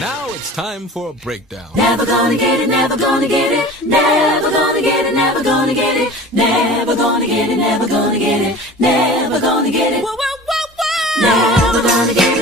Now it's time for a breakdown. Never gonna get it, never gonna get it, never gonna get it, never gonna get it, never gonna get it, never gonna get it, never gonna get it. Whoa, whoa, whoa, whoa. Never